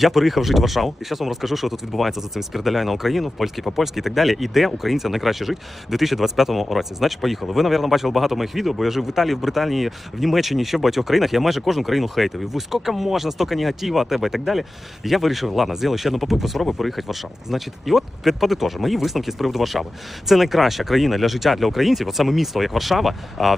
Я переїхав жити в Варшаву, і зараз вам розкажу, що тут відбувається за цим спірдаляй на Україну, в польський по польськи і так далі. І де українцям найкраще жити в 2025 році. Значить, поїхали. Ви, напевно, бачили багато моїх відео, бо я жив в Італії, в Британії, в Німеччині, ще в багатьох країнах. Я майже кожну країну хейтив. І ви скільки можна, стільки негатива тебе і так далі. Я вирішив, ладно, зробив ще одну попитку, спробую переїхати в Варшаву. Значить, і от під- подитожу, мої висновки з приводу Варшави. Це найкраща країна для життя для українців, от саме місто, як Варшава, в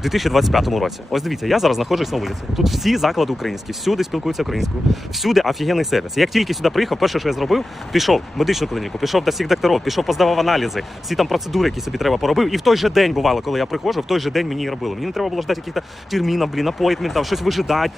2025 році. Ось дивіться, я зараз знаходжусь на вулиці. Тут всі заклади українські, всюди спілкуються українською, всюди офігенний сервіс. Тільки сюди приїхав, перше, що я зробив, пішов в медичну клініку, пішов до всіх докторів, пішов поздавав аналізи, всі там процедури, які собі треба поробив. І в той же день бувало, коли я приходжу, в той же день мені і робили. Мені не треба було ждати якихось термінів, блін, апойтментів, щось вижидати,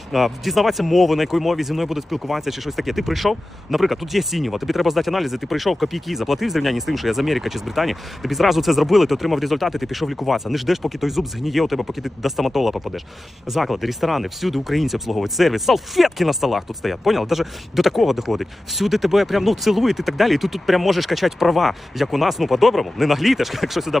дізнаватися мови, на якій мові зі мною будуть спілкуватися, чи щось таке. Ти прийшов, наприклад, тут є сінєва, тобі треба здати аналізи, ти прийшов копійки, заплатив в зрівнянні з тим, що я з Америки чи з Британії. Тобі зразу це зробили, ти отримав результати, ти пішов лікуватися. Не ждеш, поки той зуб згніє у тебе, поки ти до стоматолога попадеш. Заклади, ресторани, всюди українці обслуговують сервіс, салфетки на столах тут стоять. Понял? Даже до такого доходить. Всюди тебе прям ну цілують і так далі. І тут тут прям можеш качати права, як у нас, ну по-доброму, не наглітеш, якщо сюди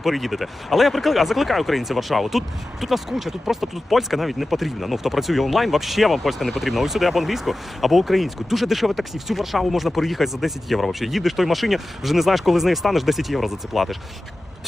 переїдете. Але я прикликаю, закликаю українців Варшаву. Тут тут нас куча, тут просто тут польська навіть не потрібна. Ну хто працює онлайн, взагалі вам польська не потрібна. Ось сюди або англійську, або українську. Дуже дешеве таксі. Всю Варшаву можна переїхати за 10 євро. Вообще. Їдеш в той машині, вже не знаєш, коли з неї станеш, 10 євро за це платиш.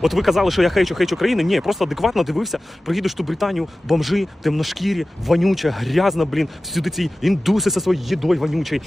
От ви казали, що я хейчу, хейчу країни. Ні, просто адекватно дивився. Приїдеш ту Британію, бомжи, темношкірі, вонюча, грязна, блін, всюди ці індуси зі своєю їдою вонючою.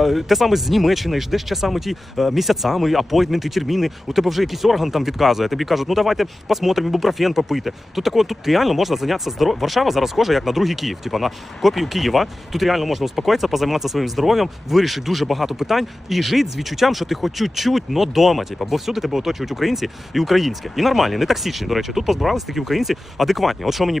Те саме з Німеччини, ждеш часами ті е, місяцями, апойтменти, терміни. У тебе вже якийсь орган там відказує. Тобі кажуть, ну давайте посмотримо, ібупрофен попити. Тут такого, тут реально можна зайнятися здоров'ям. Варшава зараз схожа як на другий Київ, типа на копію Києва. Тут реально можна успокоїтися, позайматися своїм здоров'ям, вирішити дуже багато питань і жити з відчуттям, що ти хоч чуть-чуть, но дома. Типа, бо всюди тебе оточують українці і українське. І нормальні, не токсичні, до речі. Тут позбиралися такі українці адекватні. От що мені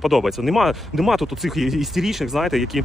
подобається. Нема, нема тут оцих істеричних, знаєте, які.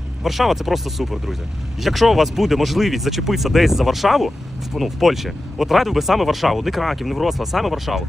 Варшава це просто супер, друзі. Якщо у вас буде можливість зачепитися десь за Варшаву, в, ну, в Польщі, от радив би саме Варшаву, не Краків, не Вроцлав, саме Варшаву.